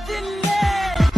കരച്ചില്ലേ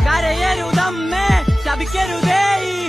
കരയരുതമ്മേ ശപിക്കരുതേ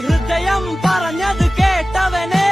ഹൃദയം പറഞ്ഞത് കേട്ടവനെ.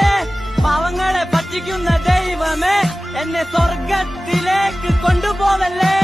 പാവങ്ങളെ പറ്റിക്കുന്ന ദൈവമേ എന്നെ സ്വർഗത്തിലേക്ക് കൊണ്ടുപോവല്ലേ?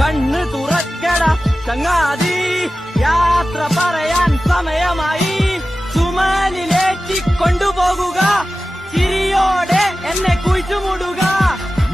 കണ്ണ് തുറക്കട ചങ്ങാതി യാത്ര പറയാൻ സമയമായി. ചുമലിലേറ്റി ചിരിയോടെ എന്നെ കുഴിച്ചുമൂടുക.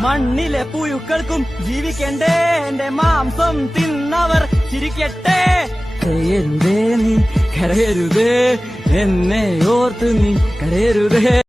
മണ്ണിലെ പുഴുക്കൾക്കും ജീവിക്കണ്ടേ എന്റെ മാംസം തിന്നവർ ചിരിക്കട്ടെ. കരയരുതേ നീ കരയരുതേ. എന്നെ ഓർത്ത് നീ കരയരുതേ.